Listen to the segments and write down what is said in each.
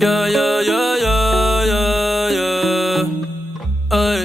Yeah, yeah, yeah, yeah, yeah, yeah. Ay.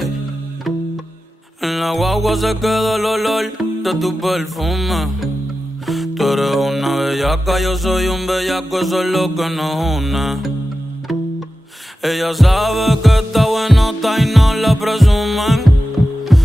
En la guagua se queda el olor de tu perfume. Tú eres una bellaca, yo soy un bellaco, eso es lo que nos une. Ella sabe que está buenota y no la presumen.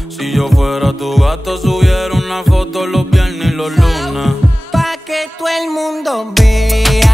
Si yo fuera tu gato, subiera una foto los viernes y los lunes. Pa' que todo el mundo vea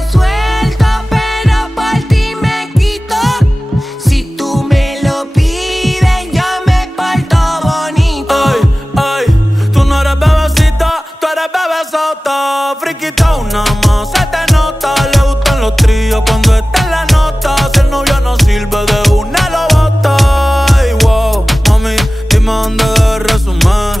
Friquita, una más se te nota. Le gustan los tríos cuando está en la nota. Si el novio no sirve de una, lo bota. Ay, wow, mami, dime dónde resumir.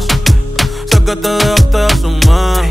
Sé que te dejaste de asumir.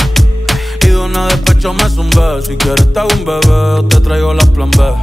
Y de una despecho me zumbé. Si quieres te hago un bebé te traigo la plan B.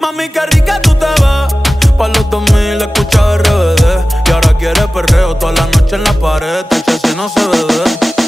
Mami, qué rica tú te ves. Pa' los 2000 escucha RBD. Y ahora quiere perreo toda la noche en la pared. Te si no se ve.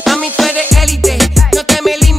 Mami, tú eres élite, no te me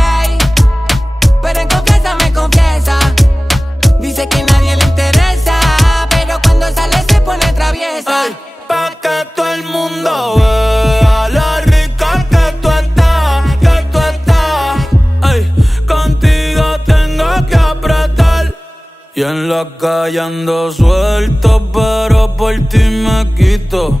Y en la calle ando suelto, pero por ti me quito.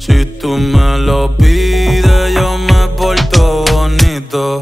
Si tú me lo pides, yo me porto bonito.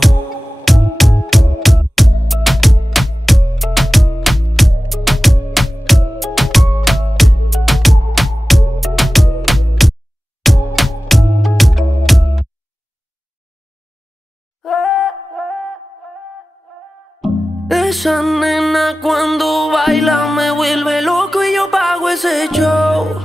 Esa nena cuando baila me vuelve loco y yo pago ese show.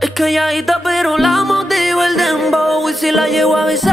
Es calladita pero la motivo el dembow y si la llevo a besar.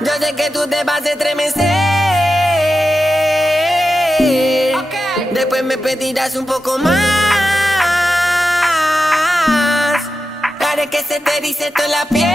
Yo sé que tú te vas a estremecer. Después me pedirás un poco más. Haré que se te erice toda la piel.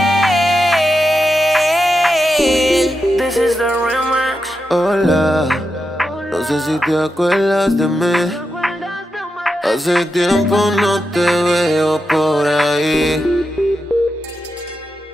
This is the remix. Hola, no sé si te acuerdas de mí. Hace tiempo no te veo por ahí.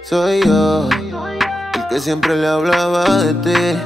Soy yo, el que siempre le hablaba de ti.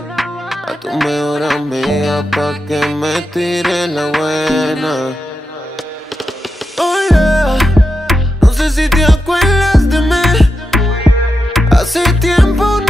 A tu mejor amiga pa' que me tire la buena. Hola, no sé si te acuerdas de mí. Hace tiempo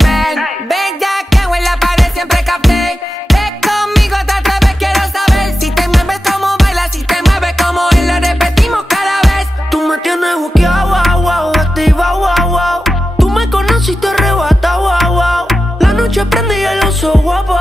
Ven, ya que en la pared siempre capté. Ven conmigo otra vez, quiero saber si te mueves como bailas, si te mueves como él. Lo repetimos cada vez. Tú me tienes buqueado, wow, wow, activa, wow, wow. Tú me conociste arrebata, wow, wow. La noche prende y el oso guapo.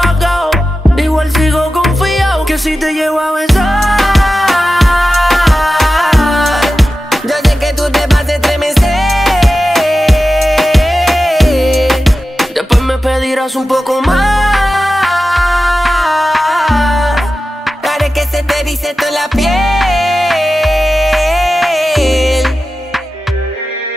Igual sigo confiado que si te llevo a besar.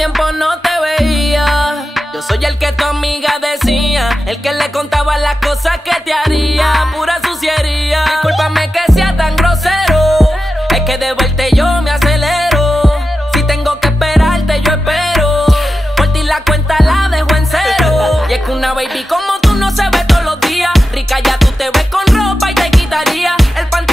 tiempo no te veía. Yo soy el que tu amiga decía, el que le contaba las cosas que te haría. Pura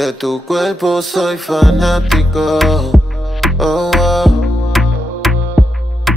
De tu cuerpo soy fanático. Oh, oh.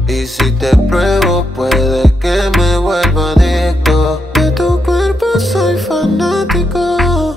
Y si te pruebo, puede que me vuelva adicto. De tu cuerpo soy fanático. Oh,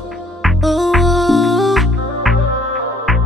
oh.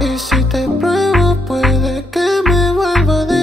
Y si te pruebo, puede que me vuelva adicto.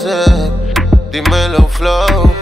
hacer. Dímelo, flow.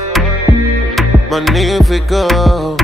Magnífico.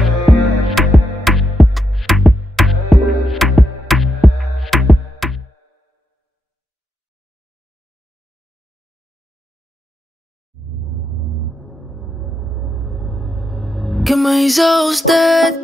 ¿Qué me hizo usted?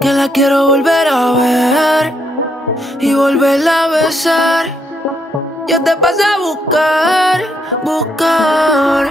Que la quiero volver a ver y volverla a besar. Yo te paso a buscar, buscar.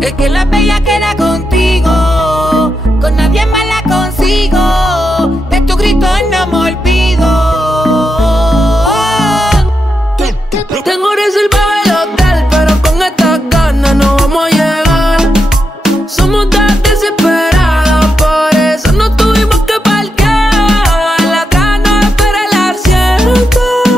Es que la bella queda contigo, con nadie más la consigo. De tu grito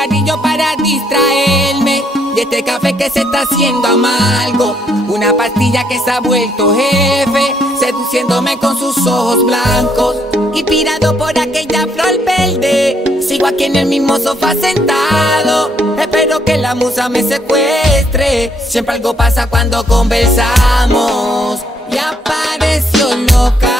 cigarrillo para distraerme de este café que se está haciendo amargo. Una pastilla que se ha vuelto jefe, seduciéndome con sus ojos blancos. Inspirado por aquella flor verde, sigo aquí en el mismo sofá sentado. Espero que la musa me secuestre. Siempre algo pasa cuando conversamos. Y apareció loca,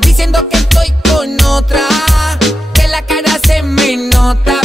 diciendo que estoy con otra. Que la cara se me nota,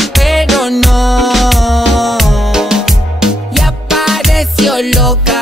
no. Y apareció loca,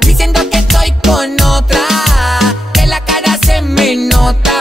diciendo que estoy con otra. Que la cara se me nota,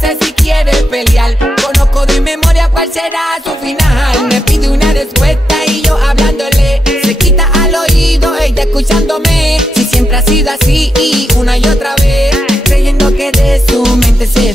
sé si quiere pelear. Conozco de memoria cuál será su final. Me pide una respuesta y yo hablándole. Se quita al oído, ella escuchándome. Si siempre ha sido así y una y otra vez. Creyendo que de su mente se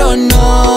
nota, pero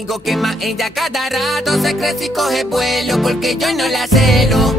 Conmigo quema ella cada rato. Se crece y coge vuelo porque yo no la celo.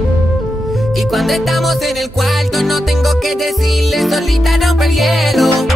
Y cuando estamos en el cuarto, no tengo que decirle, solita rompe el hielo.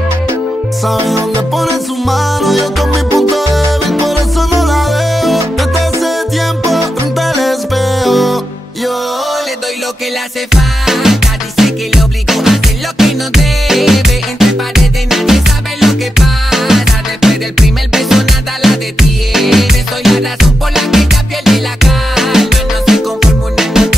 Sabe dónde pone su mano, yo con mi punto débil, por eso no la dejo. Desde hace tiempo frente al espejo. Yo Le doy lo que le hace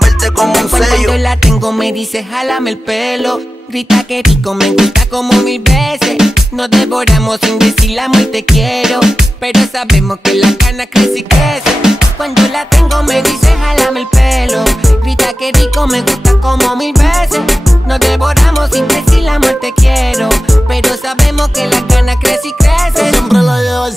de lamberte como un Cuando sello. la tengo me dice jálame el pelo Grita que rico, me gusta como mil veces. Nos devoramos sin decir amor te quiero. Pero sabemos que la cana crece y crece. Cuando la tengo me dice jálame el pelo Grita que rico, me gusta como mil veces. Nos devoramos sin decir amor te quiero. Pero sabemos que la cana crece y Yo crece siempre la llevo al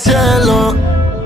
cielo.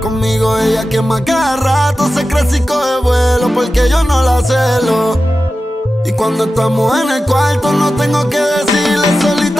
Conmigo ella quema cada rato, se crece y coge vuelo porque yo no la celo. Y cuando estamos en el cuarto no tengo que decirle, solita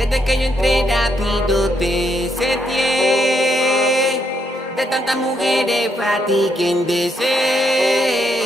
Desde que yo entré rápido te setié De tantas mujeres para ti quien desee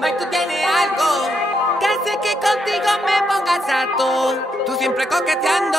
Mike, tú tienes algo Que hace que contigo me pongas harto. Tú siempre coqueteando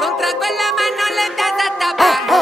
Con trago en la mano le das hasta abajo.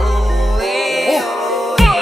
Oh, eh, oh, eh.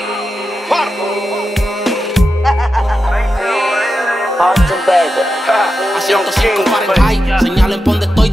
A 105 Fahrenheit, señalen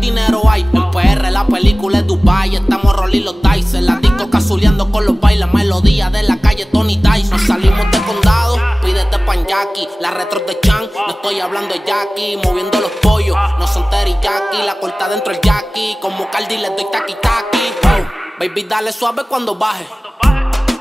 dinero hay. En PR la película es Dubai, estamos rolling los dice. La disco casuleando con los bailes, melodía de la calle Tony Dice. Nos salimos de condado, pídete pan Jackie. La retro de Chan, no estoy hablando de Jackie. Moviendo los pollos, no son teriyaki. La corta dentro el Jackie, como Cardi le doy taki taki. Oh, baby, dale suave cuando baje.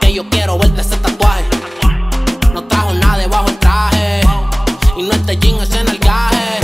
Que yo quiero verte ese tatuaje. No trajo nada debajo el traje. Y no este jean es en el gaje.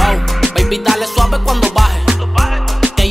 Baby, dale suave cuando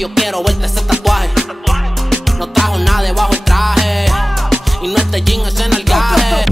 yo quiero verte ese tatuaje. No trajo nada debajo el traje. Y no este jean es en el gaje.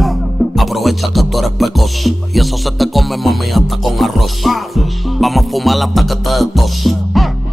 Aprovecha que tú eres pecoso. Y eso se te come, mami, hasta con arroz. Vamos a fumar hasta que te des tos.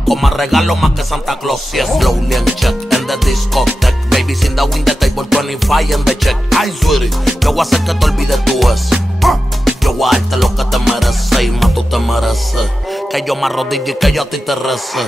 Como regalo más que Santa Claus. Si es slowly and check en the discotheque. Baby, sin the win the table 25 en the check. Ay, sweetie, yo voy a hacer que te olvides tú eso. Yo voy a darte lo que te mereces y más tú te mereces. Que yo me arrodille y que yo a ti te rece.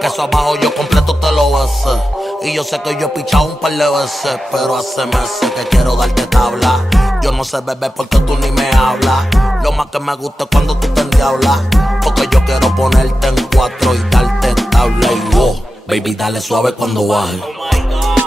Que eso abajo yo completo te lo bese. Y yo sé que yo he pichado un par de veces, pero hace meses que quiero darte tabla. Yo no sé beber porque tú ni me hablas. Lo más que me gusta es cuando tú te endiablas. Porque yo quiero ponerte en cuatro y darte tabla y wow. Baby, dale suave cuando baje.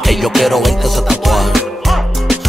Que yo quiero verte ese tatuaje.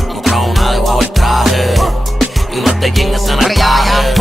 No trajo nada debajo del traje. Y no te llegues en el traje.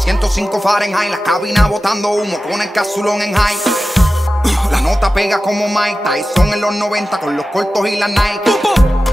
A 105 Fahrenheit, la cabina botando humo con el casulón en high. La nota pega como Mike Tyson en los 90 con los cortos y la Nike.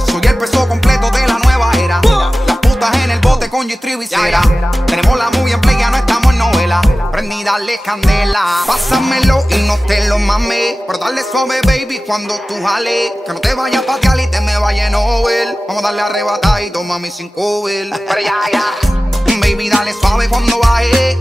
Soy el peso completo de la nueva era. Las putas en el bote con y cera. Tenemos la movie en play, ya no estamos en novela. vela. Prendí, dale candela. Pásamelo y no te lo mames. Pero dale suave, baby, cuando tú jales. Que no te vayas pa' Cali y te me vaya en Nobel. Vamos a darle arrebatada y toma mi sin cover. Pero ya, ya. Baby, dale suave cuando baje.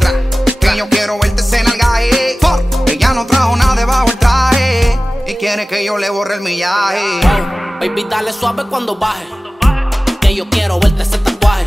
Que yo quiero verte en el gaje. Ella no trajo nada debajo el traje. Y quiere que yo le borre el millaje. Baby, dale suave cuando baje. Que yo quiero verte ese tatuaje.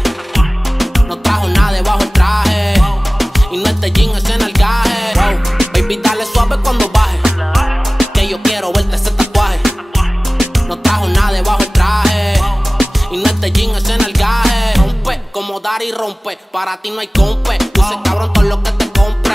Para ti no hay compe. Dice cabrón todo lo que te compre.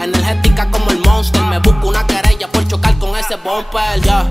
Energética como el monster. Me busco una querella por chocar con ese bumper. Ya,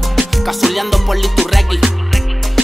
casuleando por Liturregui.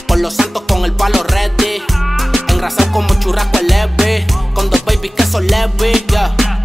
Por los santos con el palo ready. Engrasado como churrasco el leve. Con dos babies que son ya.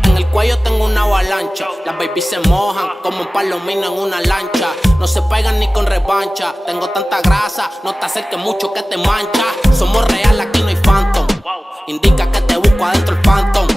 En el cuello tengo una avalancha. Las babies se mojan como un palomino en una lancha. No se pegan ni con revancha. Tengo tanta grasa, no te acerques mucho que te mancha. Somos real, aquí no hay phantom. Indica que busco adentro el phantom.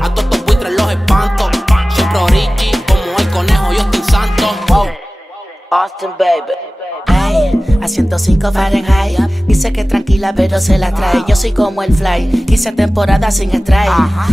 A todos estos buitres los espanto. Siempre origi, como el conejo, yo estoy santo. Austin, baby. Ay, a 105 Fahrenheit. Dice que tranquila, pero se la trae. Yo soy como el fly. 15 temporadas sin strike.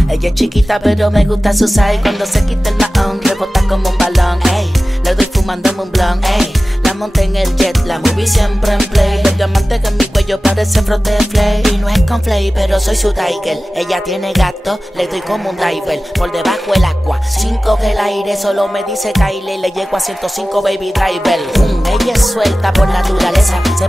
Ella es chiquita, pero me gusta su size. Cuando se quita el mahón, rebota como un balón. Ey, le doy fumándome un blon. Ey, monté en el jet, la movie siempre en play. Los diamantes en mi cuello parecen frote flay. Y no es con flay, pero soy su tiger. Ella tiene gato, le doy como un diver. Por debajo el agua, 5 que el aire solo me dice Kylie. Le llego a 105 baby driver. Mm, ella es suelta por naturaleza, se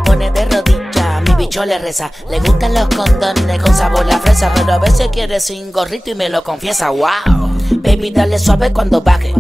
pone de rodillas. Mi bicho le reza. Le gustan los condones con sabor a fresa, pero a veces quiere sin gorrito y me lo confiesa. Wow, baby, dale suave cuando baje.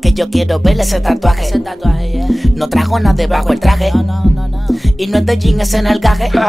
Que yo quiero verle ese tatuaje. No trajo nada debajo el traje. Y no es de jean, es en el gaje. No.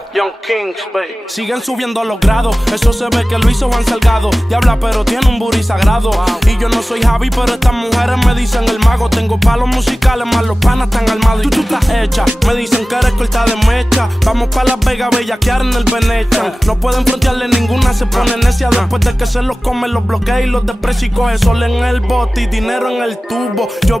Young Kings, baby. Siguen subiendo los grados. Eso se ve que lo hizo Juan Salgado. Diabla, pero tiene un booty sagrado. Y yo no soy Javi, pero estas mujeres me dicen el mago. Tengo palos musicales, más los panas están armados. Y tú, tú estás hecha. Me dicen que eres corta de mecha. Vamos pa' Las Vegas, bellaquear en el Venetian. No pueden frontearle ninguna, se pone necia. Después de que se los comen, los bloquea y los desprecia y coge sol en el bote y dinero en el tubo. Yo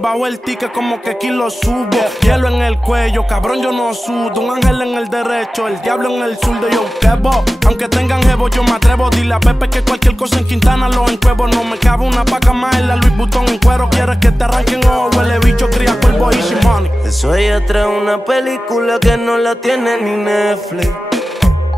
bajo el ticket como que aquí lo subo. Hielo en el cuello, cabrón, yo no sudo. Un ángel en el derecho, el diablo en el zurdo. Yo quebo, aunque tengan jevo, yo me atrevo. Dile a Pepe que cualquier cosa en Quintana lo encuevo. No me cabe una paca más en la Louis Vuitton en cuero. Quieres que te arranquen o huele bicho, cría cuervo y money. Eso ella trae una película que no la tiene ni Netflix.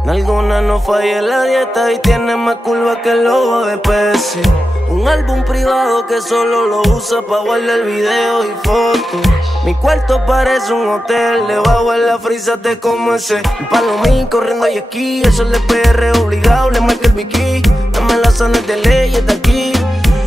Alguna no falla la dieta y tiene más curva que el logo de Pepsi. Un álbum privado que solo lo usa para guardar videos y fotos. Mi cuarto parece un hotel, debajo en la frisa te como ese. Un palomín corriendo y aquí, eso le PR obligado, le marca el bikini. Dame las zonas de ley, de aquí.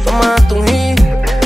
Toma tu hit,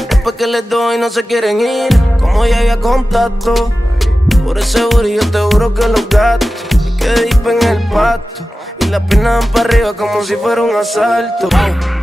después que les doy no se quieren ir. Como ya había contacto, por ese yo te juro que los gatos en el pasto. Y la piernas van para arriba como si fuera un asalto.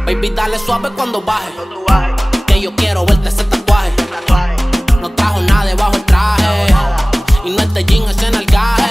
Baby, dale suave cuando baje. Que yo quiero verte ese tatuaje. No trajo nada debajo el traje. Y no este jean es en el gaje.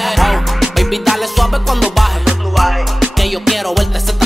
Baby, dale suave cuando baje. Que yo quiero verte ese tatuaje.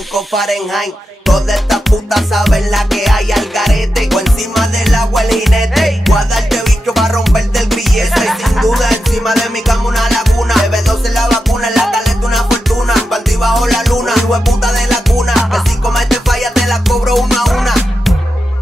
105 Fahrenheit. Todas estas putas saben la que hay al garete. O encima del agua el jinete. Voy a darte bicho para romperte el billete. Y sin duda encima de mi cama una laguna. Bebe12 la vacuna, en la caleta una fortuna. Panty bajo la luna, hijo de puta de la cuna. Que si comete falla te la cobro una a una.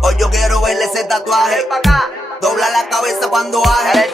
Hoy yo quiero verle ese tatuaje. Dobla la cabeza cuando baje.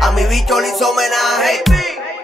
A mi bicho le hizo homenaje.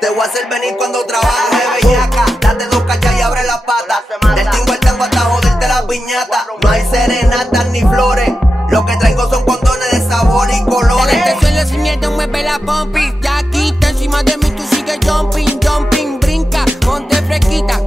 Te voy a hacer venir cuando trabaje, bellaca. Date dos cachas y abre la pata. Del tingo al tango hasta joderte la piñata. No hay serenatas ni flores. Lo que traigo son condones de sabor y colores. Este suelo sin miedo mueve la pompi. Ya quita encima de mí, tú sigues jumping, jumping, brinca, ponte fresquita.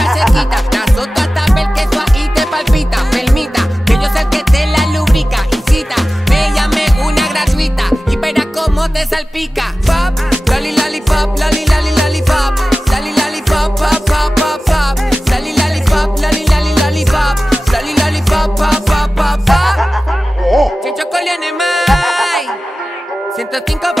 to think about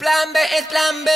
Plan B es plan B.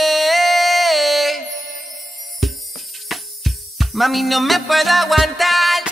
Mami, no me puedo aguantar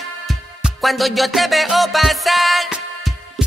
cuando yo te veo pasar.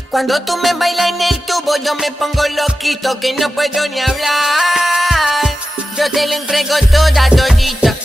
Cuando tú me bailas en el tubo, yo me pongo loquito que no puedo ni hablar. Yo te lo entrego toda, todita.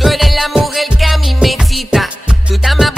Tú eres la mujer que a mí me excita. Tú estás más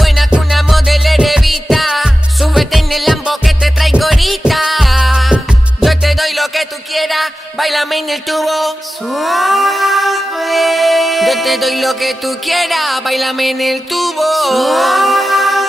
bailame en el tubo. Suave. Yo te doy lo que tú quieras, bailame en el tubo. Báilame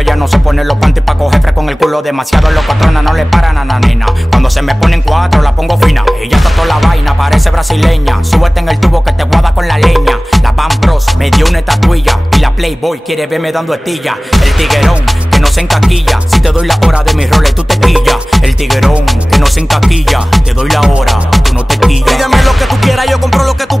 Ella no se pone los panties pa' coger fresco en el culo. Demasiado los patronas no le paran a la nena. Cuando se me ponen cuatro, la pongo fina. Ella está toda la vaina, parece brasileña. Súbete en el tubo que te guada con la leña. La Van Bros me dio una estatuilla. Y la Playboy quiere verme dando estilla. El tiguerón que no se encaquilla. Si te doy la hora de mis roles, tú te quillas. El tiguerón que no se encaquilla. Te doy la hora, tú no te quillas. Pídeme lo que tú quieras, yo compro lo que tú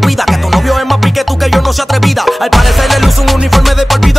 pidas. Que tu novio es más pique tú que yo no sea atrevida. Al parecer le luce un uniforme de por vida.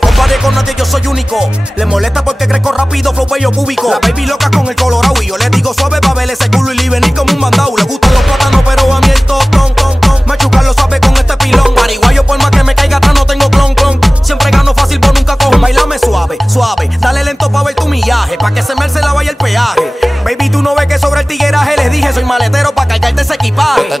Nadie, yo soy único. Le molesta porque crezco rápido, flow bello púbico. La baby loca con el colorado y yo le digo suave pa' ver ese culo y le venir como un mandado. Le gustan los plátanos, pero a mí el tostón, ton, ton. Machucar lo sabe con este pilón. Mariguayo por más que me caiga atrás no tengo clon, clon. Siempre gano fácil, pero nunca cojo. Bailame suave, suave. Dale lento pa' ver tu millaje, pa' que se me la vaya el peaje. Baby, tú no ves que sobre el tigueraje les dije, soy maletero pa' cargarte ese equipaje.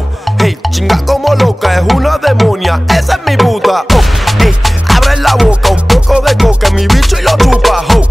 Es una demonia, esa es mi puta. Oh, hey, abre la boca, un poco de coca, mi bicho y lo chupa. Oh,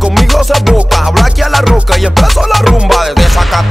conmigo se boca, habla aquí a la roca y empezó la rumba.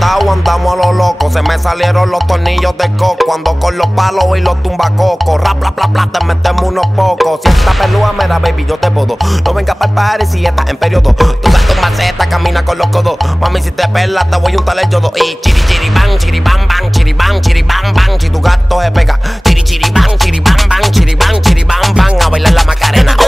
Zacatau andamos a lo loco, se me salieron los tornillos de coco. Ando con los palos y los tumbacocos. Rap, bla, bla, te metemos unos pocos. Si esta pelúa me da, baby, yo te puedo. No venga para party si estás en periodo. Tu gato en maceta, camina con los codos. Mami, si te perlas, te voy a untar el yodo. Y chiri, chiri, bang, chiri, bang, bang, chiri, bang, chiri, bang, bang. Si tu gato se pega. Chiri, chiri, bang, chiri, bang, bang, chiri, bang, chiri, bang, bang. A bailar la macarena. ¿Tú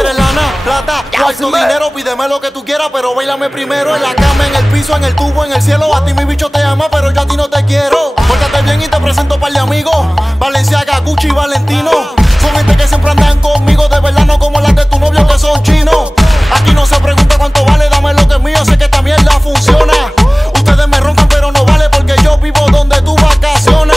plata, cuarto, dinero? Pídeme lo que tú quieras, pero bailame primero en la cama, en el piso, en el tubo, en el cielo. A ti mi bicho te ama, pero yo a ti no te quiero. Pórtate bien y te presento un par de amigos. Valenciaga, Gucci y Valentino. Son gente que siempre andan conmigo, de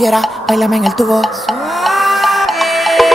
quieras, bailame en el tubo.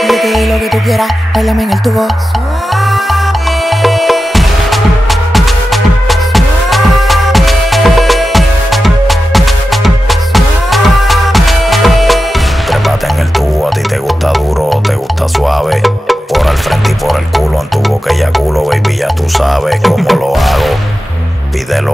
Yo te doy lo que tú quieras, bailame en el tubo.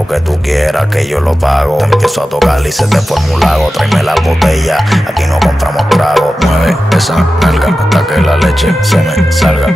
que tú quieras, que yo lo pago. Te empiezo a tocar y se te forma un lago. Tráeme la botella, aquí no compramos trago. Mueve esa nalga hasta que la leche se me salga.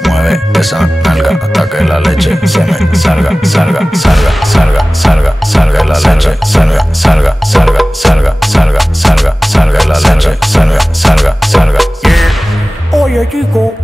Mueve esa nalga hasta que la leche se me salga, salga, salga, salga, salga, salga la leche, salga, salga, salga, salga, salga, salga, salga la leche, salga, salga, salga. Oye chico,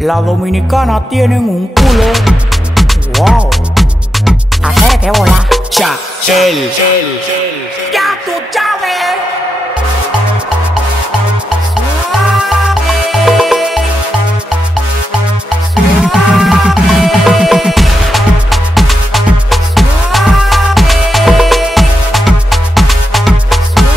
las dominicanas tienen un culo. Cha, el.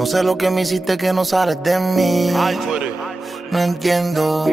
No sé lo que me hiciste que no sales de mí. No entiendo.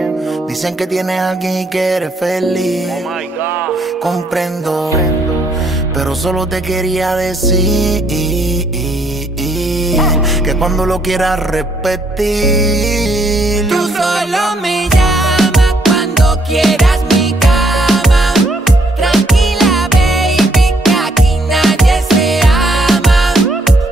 Dicen que tienes a alguien y que eres feliz. Comprendo. Pero solo te quería decir que cuando lo quieras repetir. Tú solo me llamas cuando quieras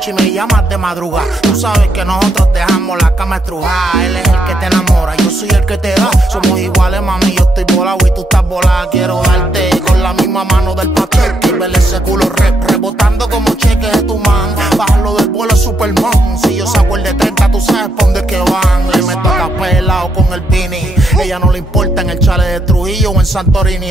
noche y me llamas de madrugada. Tú sabes que nosotros dejamos la cama estrujada. Él es el que te enamora, yo soy el que te da. Somos iguales, mami, yo estoy volado y tú estás volada. Quiero darte con la misma mano del pastel. Ver ese culo re- rebotando como cheques de tu man. Bajarlo del vuelo Superman. Si yo saco el de 30, tú sabes pa' dónde es que van. Le meto a capela o con el Vini. Ella no le importa en el chale de Trujillo o en Santorini.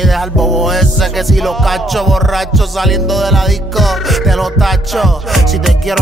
Deja el bobo ese que si lo cacho borracho saliendo de la disco, te lo tacho. Si te quiero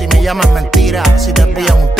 si me llamas mentira. Si te pillan un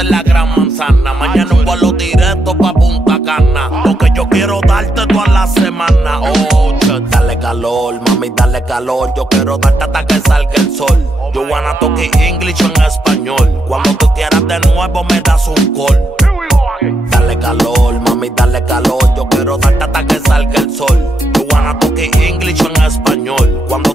en la gran manzana. Mañana un vuelo directo pa' Punta Cana. Lo que yo quiero darte toda la semana. Oh, dale calor, mami, dale calor. Yo quiero darte hasta que salga el sol. Yo wanna talk English en español. Cuando tú quieras de nuevo, me das un call. Dale calor, mami, dale calor. Yo quiero darte hasta que salga el sol. You wanna talk English en español. Cuando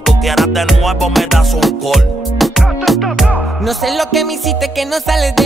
tú quieras de nuevo, me das un call. No sé lo que me hiciste que no sales de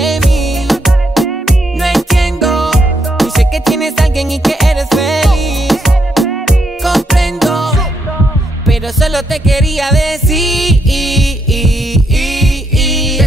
Pero solo te quería decir que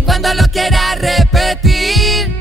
cuando lo quieras repetir.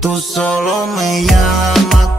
Tú solo me llamas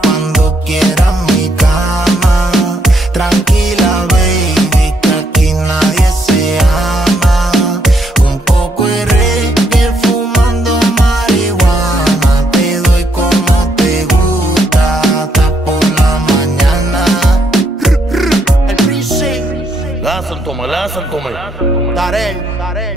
Darel,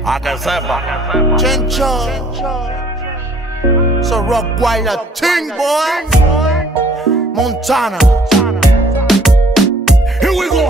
A que sepa. Chencho. So rock while a ting boy. Montana. Here we go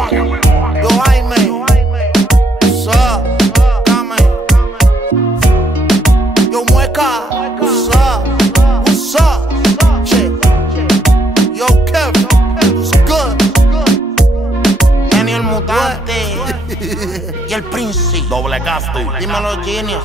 el príncipe. Doble casti. Dímelo, genius.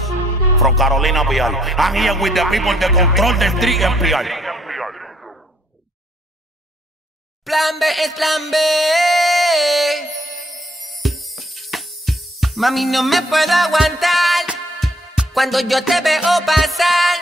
From Carolina PR. I'm here with the people de control the street en PR. Plan B es plan B. Mami, no me puedo aguantar cuando yo te veo pasar.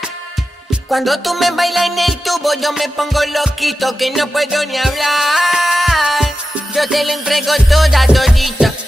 Cuando tú me bailas en el tubo, yo me pongo loquito que no puedo ni hablar. Yo te lo entrego toda, todita.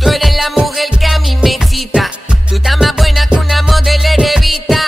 Tú eres la mujer que a mí me excita. Tú estás más buena que una modelo revista.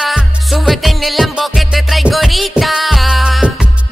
Súbete en el lambo que te traigo ahorita.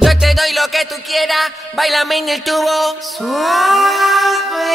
Yo te doy lo que tú quieras, bailame en el tubo. Suave.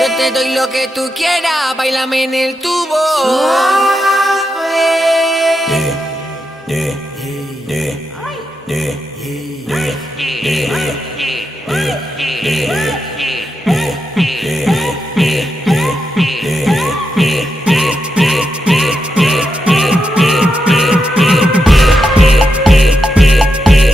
Yo te doy lo que tú quieras, bailame en el tubo. tubo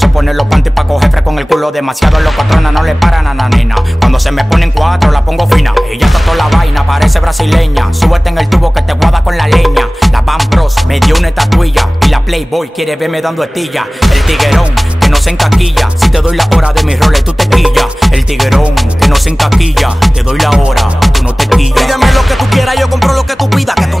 se pone los panties pa' coger fresco con el culo. Demasiado los patronas no le paran a la nena. Cuando se me ponen cuatro la pongo fina. Ella está toda la vaina, parece brasileña. Súbete en el tubo que te guada con la leña. La Van Bros me dio una estatuilla. Y la Playboy quiere verme dando estilla. El tiguerón que no se encaquilla. Si te doy la hora de mis roles, tú te quillas. El tiguerón que no se encaquilla. Te doy la hora, tú no te quillas. Pídeme lo que tú quieras, yo compro lo que tú pidas. Que tu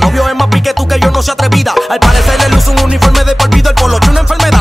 novio es más pique tú que yo no se atrevida. Al parecer le luce un uniforme de por vida. El polocho una enfermedad,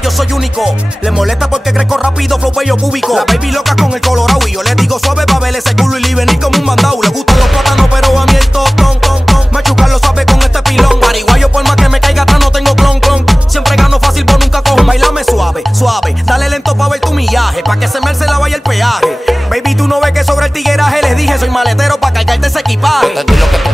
yo soy único. Le molesta porque crezco rápido, flow bello. La baby loca con el colorado y yo le digo suave pa' ver ese culo y le venir como un mandado. Le gustan los plátanos, pero a mí el tostón, ton, ton. Machucarlo suave con este pilón. Pariguayo por más que me caiga atrás no tengo clon, clon. Siempre gano fácil, pero nunca cojo. Bailame suave, suave. Dale lento pa' ver tu millaje. Pa' que se me la vaya el peaje. Baby, tú no ves que sobre el tigueraje les dije soy maletero pa' cargarte ese equipaje. Yo te lo que tú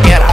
quieras,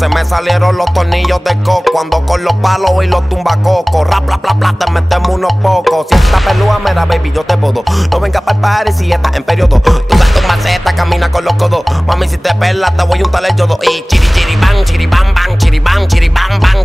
se me salieron los tornillos de coco. Ando con los palos y los tumbacocos. Rap, bla, bla, bla, te metemos unos pocos. Si esta pelúa me da, baby, yo te puedo. No venga para el party si estás en periodo. Tú das tu maceta, camina con los codos. Mami, si te perlas, te voy a untar el yodo. Y chiri, chiri, bang, chiri, bang, bang, chiri, bang, chiri.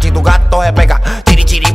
Si tu gato se pega. Chiri, chiri,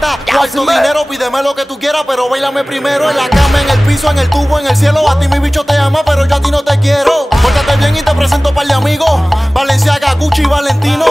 plata, cuarto, dinero? Pídeme lo que tú quieras, pero bailame primero En la cama, en el piso, en el tubo, en el cielo. A ti mi bicho te ama, pero yo a ti no te quiero. Pórtate bien y te presento par de amigos. Valenciaga, Gucci y Valentino.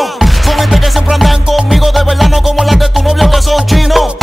Son gente que siempre andan conmigo De verdad no como las de tu novio que son chinos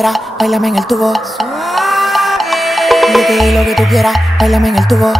quieras, bailame en el tubo. Yo te doy lo que tú quieras, bailame en el tubo.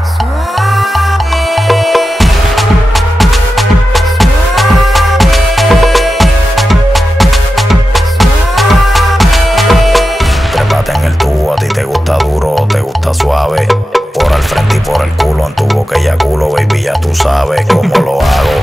Trépate en el tubo, a ti te gusta duro o te gusta suave. Por al frente y por el culo, en tu boca y culo, baby, ya tú sabes cómo lo hago.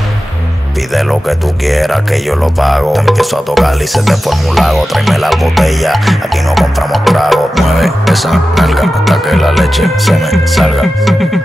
Pide lo que tú quieras, que yo lo pago. Te empiezo a tocar forma un lago. Tráeme la botella, aquí no compramos trago. Mueve esa nalga hasta que la leche se me salga.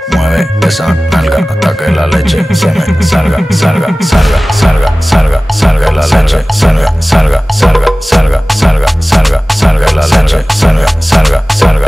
Mueve esa nalga hasta que la leche se me salga. Salga, salga, salga, salga, salga la leche. Salga, salga, salga, salga, salga, salga, salga la leche. Salga, salga, salga.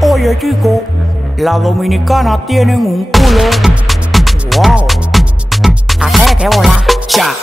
Oye chico, las dominicanas tienen un culo. Wow. Hacer que bola. Cha,